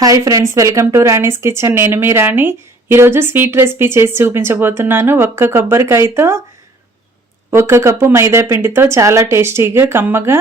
Hi friends welcome to Rani's kitchen నేను మీ రాణి. ఈరోజు స్వీట్ రెసిపీ చేసి చూపించబోతున్నాను. ఒక్క కొబ్బరికాయతో ఒక్క కప్పు మైదా పిండితో చాలా టేస్టీగా కమ్మగా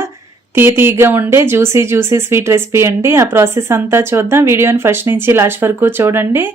తీయ తీయగా ఉండే జ్యూసీ జ్యూసీ స్వీట్ రెసిపీ అండి. ఆ ప్రాసెస్ అంతా చూద్దాం. వీడియోని ఫస్ట్ నుంచి లాస్ట్ వరకు చూడండి.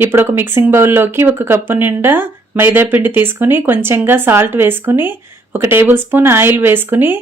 ఇప్పుడు ఒక మిక్సింగ్ బౌల్లోకి ఒక కప్పు నిండా మైదా పిండి తీసుకుని కొంచెంగా సాల్ట్ వేసుకుని ఒక టేబుల్ స్పూన్ ఆయిల్ వేసుకుని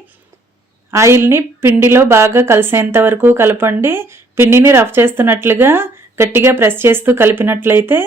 ఆయిల్ని పిండిలో బాగా కలిసేంత వరకు కలపండి. పిండిని రఫ్ చేస్తున్నట్లుగా గట్టిగా ప్రెస్ చేస్తూ కలిపినట్లయితే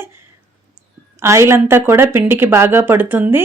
ఆయిల్ అంతా కూడా పిండికి బాగా పడుతుంది.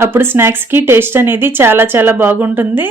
అప్పుడు స్నాక్స్కి టేస్ట్ అనేది చాలా చాలా బాగుంటుంది.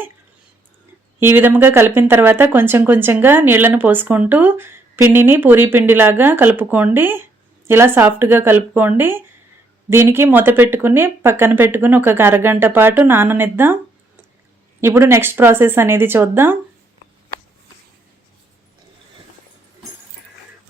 ఈ విధముగా కలిపిన తర్వాత కొంచెం కొంచెంగా నీళ్ళను పోసుకుంటూ పిండిని పూరీ పిండిలాగా కలుపుకోండి. ఇలా సాఫ్ట్గా కలుపుకోండి. దీనికి మూత పెట్టుకుని పక్కన పెట్టుకుని ఒక అరగంట పాటు నాననిద్దాం. ఇప్పుడు నెక్స్ట్ ప్రాసెస్ అనేది చూద్దాం.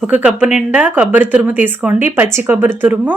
ఒక కప్పు నిండా కొబ్బరి తురుము తీసుకోండి. పచ్చి కొబ్బరి తురుము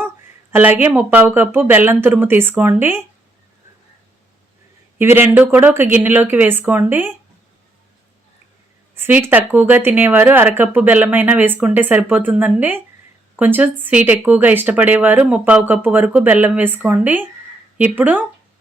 అలాగే ముప్పావు కప్పు బెల్లం తురుము తీసుకోండి. ఇవి రెండు కూడా ఒక గిన్నెలోకి వేసుకోండి. స్వీట్ తక్కువగా తినేవారు అరకప్పు బెల్లమైనా వేసుకుంటే సరిపోతుందండి. కొంచెం స్వీట్ ఎక్కువగా ఇష్టపడేవారు ముప్పావు కప్పు వరకు బెల్లం వేసుకోండి. ఇప్పుడు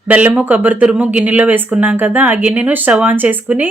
బెల్లము కొబ్బరి తురుము గిన్నెలో వేసుకున్నాం కదా ఆ గిన్నెను స్టవ్ ఆన్ చేసుకుని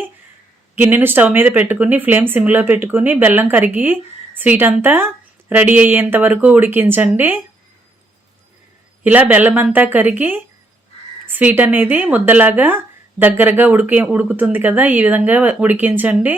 గిన్నెను స్టవ్ మీద పెట్టుకుని ఫ్లేమ్ సిమ్లో పెట్టుకుని బెల్లం కరిగి స్వీట్ అంతా రెడీ అయ్యేంత వరకు ఉడికించండి. ఇలా బెల్లం అంతా కరిగి స్వీట్ అనేది ముద్దలాగా దగ్గరగా ఉడికి ఉడుకుతుంది కదా ఈ విధంగా ఉడికించండి.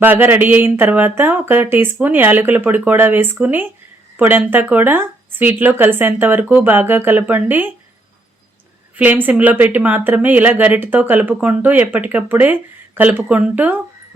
బాగా రెడీ అయిన తర్వాత ఒక టీ స్పూన్ యాలకుల పొడి కూడా వేసుకుని పొడి అంతా కూడా స్వీట్లో కలిసేంత వరకు బాగా కలపండి. ఫ్లేమ్ సిమ్లో పెట్టి మాత్రమే ఇలా గరిటతో కలుపుకుంటూ ఎప్పటికప్పుడే కలుపుకుంటూ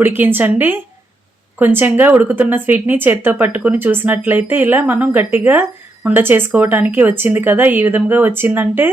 ఉడికించండి. కొంచెంగా ఉడుకుతున్న స్వీట్ని చేత్తో పట్టుకుని చూసినట్లయితే ఇలా మనం గట్టిగా ఉండ చేసుకోవటానికి వచ్చింది కదా. ఈ విధంగా వచ్చిందంటే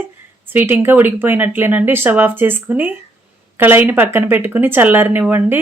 స్వీట్ ఇంకా ఉడికిపోయినట్లేనండి. స్టవ్ ఆఫ్ చేసుకుని కళాయిని పక్కన పెట్టుకుని చల్లారనివ్వండి.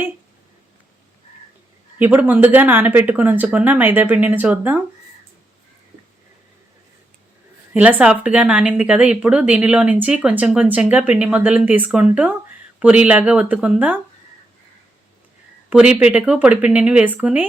ఇప్పుడు ముందుగా నానబెట్టుకుని ఉంచుకున్న మైదా పిండిని చూద్దాం. ఇలా సాఫ్ట్గా నానింది కదా ఇప్పుడు దీనిలో నుంచి కొంచెం కొంచెంగా పిండి ముద్దలను తీసుకుంటూ పూరీలాగా ఒత్తుకుందాం? పూరీ పీటకు పొడిపిండిని వేసుకుని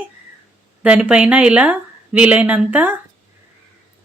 దానిపైన ఇలా వీలైనంత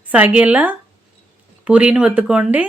సాగేలా పూరీని ఒత్తుకోండి.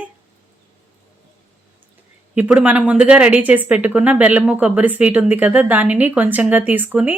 ఇప్పుడు మనం ముందుగా రెడీ చేసి పెట్టుకున్న బెల్లము కొబ్బరి స్వీట్ ఉంది కదా దానిని కొంచెంగా తీసుకుని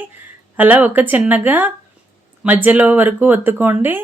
అలా ఒక చిన్నగా మధ్యలో వరకు ఒత్తుకోండి.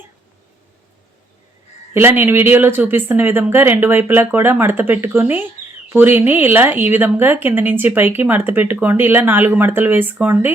ఇలా నేను వీడియోలో చూపిస్తున్న విధంగా రెండు వైపులా కూడా మడత పెట్టుకుని పూరీని ఇలా ఈ విధంగా కింద నుంచి పైకి మడత పెట్టుకోండి. ఇలా నాలుగు మడతలు వేసుకోండి.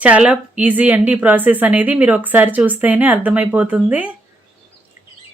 చాలా ఈజీ అండి ఈ ప్రాసెస్ అనేది. మీరు ఒకసారి చూస్తేనే అర్థమైపోతుంది.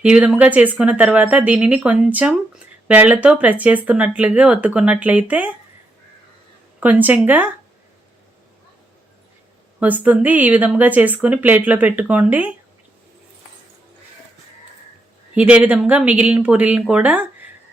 ఈ విధముగా చేసుకున్న తర్వాత దీనిని కొంచెం వేళ్ళతో ప్రెస్ చేస్తున్నట్లుగా ఒత్తుకున్నట్లయితే కొంచెంగా వస్తుంది. ఈ విధముగా చేసుకుని ప్లేట్లో పెట్టుకోండి. ఇదే విధంగా మిగిలిన పూరీలను కూడా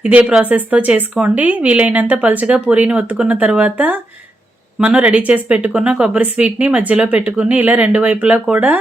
ఇదే ప్రాసెస్తో చేసుకోండి. వీలైనంత పలుచగా పూరీని ఒత్తుకున్న తర్వాత మనం రెడీ చేసి పెట్టుకున్న కొబ్బరి స్వీట్ని మధ్యలో పెట్టుకుని ఇలా రెండు వైపులా కూడా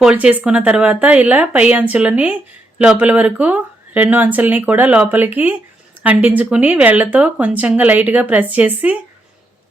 ఫోల్డ్ చేసుకున్న తర్వాత ఇలా పై అంచులని లోపల వరకు రెండు అంచులని కూడా లోపలికి అంటించుకుని వేళ్ళతో కొంచెంగా లైట్గా ప్రెస్ చేసి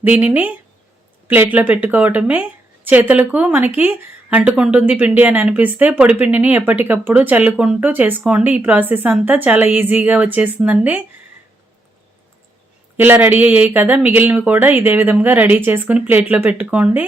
దీనిని ప్లేట్లో పెట్టుకోవటమే చేతులకు మనకి అంటుకుంటుంది పిండి అని అనిపిస్తే పొడి పిండిని ఎప్పటికప్పుడు చల్లుకుంటూ చేసుకోండి. ఈ ప్రాసెస్ అంతా చాలా ఈజీగా వచ్చేస్తుందండి. ఇలా రెడీ అయ్యాయి కదా మిగిలినవి కూడా ఇదే విధంగా రెడీ చేసుకుని ప్లేట్లో పెట్టుకోండి.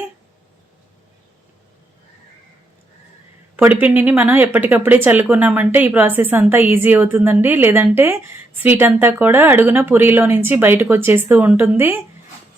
పొడిపిండిని మనం ఎప్పటికప్పుడే చల్లుకున్నామంటే ఈ ప్రాసెస్ అంతా ఈజీ అవుతుందండి. లేదంటే స్వీట్ అంతా కూడా అడుగున పూరీలో నుంచి బయటకు వచ్చేస్తూ ఉంటుంది.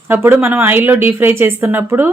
అప్పుడు మనం ఆయిల్లో డీప్ ఫ్రై చేస్తున్నప్పుడు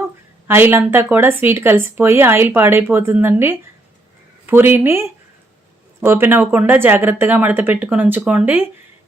ఆయిల్ అంతా కూడా స్వీట్ కలిసిపోయి ఆయిల్ పాడైపోతుందండి. పూరీని ఓపెన్ అవ్వకుండా జాగ్రత్తగా మడత పెట్టుకుని ఉంచుకోండి.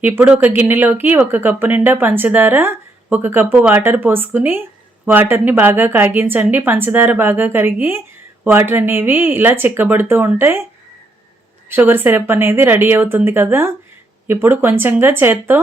ఇప్పుడు ఒక గిన్నెలోకి ఒక కప్పు నిండా పంచదార ఒక కప్పు వాటర్ పోసుకుని వాటర్ని బాగా కాగించండి. పంచదార బాగా కరిగి వాటర్ అనేవి ఇలా చిక్కబడుతూ ఉంటాయి. షుగర్ సిరప్ అనేది రెడీ అవుతుంది కదా. ఇప్పుడు కొంచెంగా చేత్తో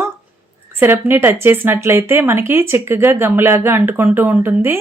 సిరప్ని టచ్ చేసినట్లయితే మనకి చిక్కగా గమ్ములాగా అంటుకుంటూ ఉంటుంది.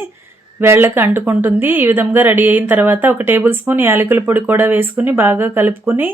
వేళ్ళకి అంటుకుంటుంది. ఈ విధంగా రెడీ అయిన తర్వాత ఒక టేబుల్ స్పూన్ యాలకుల పొడి కూడా వేసుకుని బాగా కలుపుకుని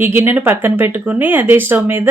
ఈ గిన్నెను పక్కన పెట్టుకుని అదే స్టవ్ మీద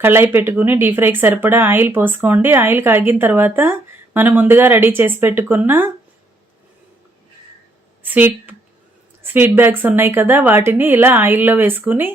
కళాయి పెట్టుకుని డీప్ ఫ్రైకి సరిపడా ఆయిల్ పోసుకోండి. ఆయిల్ కాగిన తర్వాత మనం ముందుగా రెడీ చేసి పెట్టుకున్న స్వీట్ స్వీట్ బ్యాగ్స్ ఉన్నాయి కదా వాటిని ఇలా ఆయిల్లో వేసుకుని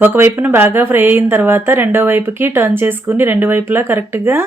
ఒకవైపున బాగా ఫ్రై అయిన తర్వాత రెండో వైపుకి టర్న్ చేసుకుని రెండు వైపులా కరెక్ట్గా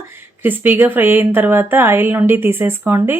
క్రిస్పీగా ఫ్రై అయిన తర్వాత ఆయిల్ నుండి తీసేసుకోండి.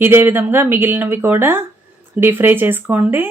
ఇదే విధంగా మిగిలినవి కూడా డీప్ ఫ్రై చేసుకోండి.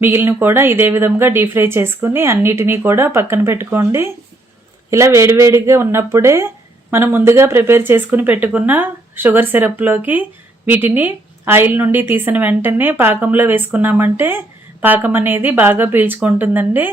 మిగిలినవి కూడా ఇదే విధంగా డీప్ ఫ్రై చేసుకుని అన్నిటినీ కూడా పక్కన పెట్టుకోండి. ఇలా వేడివేడిగా ఉన్నప్పుడే మనం ముందుగా ప్రిపేర్ చేసుకుని పెట్టుకున్న షుగర్ సిరప్లోకి వీటిని ఆయిల్ నుండి తీసిన వెంటనే పాకంలో వేసుకున్నామంటే పాకం అనేది బాగా పీల్చుకుంటుందండి.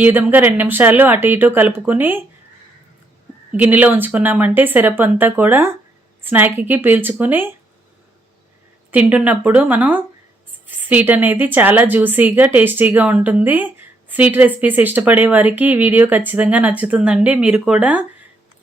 ఈ విధంగా రెండు నిమిషాలు అటు ఇటు కలుపుకుని గిన్నెలో ఉంచుకున్నామంటే సిరప్ అంతా కూడా స్నాక్కి పీల్చుకుని తింటున్నప్పుడు మనం స్వీట్ అనేది చాలా జ్యూసీగా టేస్టీగా ఉంటుంది. స్వీట్ రెసిపీస్ ఇష్టపడే వారికి ఈ వీడియో ఖచ్చితంగా నచ్చుతుందండి. మీరు కూడా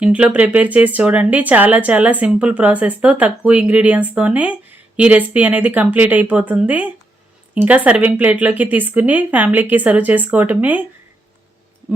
ఇంట్లో ప్రిపేర్ చేసి చూడండి. చాలా చాలా సింపుల్ ప్రాసెస్తో తక్కువ ఇంగ్రీడియంట్స్తోనే ఈ రెసిపీ అనేది కంప్లీట్ అయిపోతుంది. ఇంకా సర్వింగ్ ప్లేట్లోకి తీసుకుని ఫ్యామిలీకి సర్వ్ చేసుకోవటమే.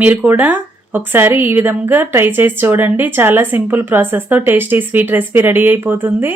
మీరు కూడా ఒకసారి ఈ విధంగా ట్రై చేసి చూడండి. చాలా సింపుల్ ప్రాసెస్తో టేస్టీ స్వీట్ రెసిపీ రెడీ అయిపోతుంది.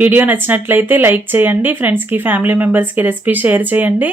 వీడియో నచ్చినట్లయితే లైక్ చేయండి. ఫ్రెండ్స్కి ఫ్యామిలీ మెంబర్స్కి రెసిపీ షేర్ చేయండి.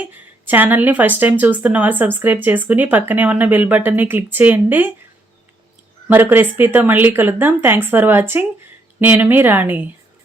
ఛానల్ని ఫస్ట్ టైం చూస్తున్న వారు సబ్స్క్రైబ్ చేసుకుని పక్కనే ఉన్న బెల్ బటన్ని క్లిక్ చేయండి. మరొక రెసిపీతో మళ్ళీ కలుద్దాం. థ్యాంక్స్ ఫర్ వాచింగ్ నేను మీ రాణి.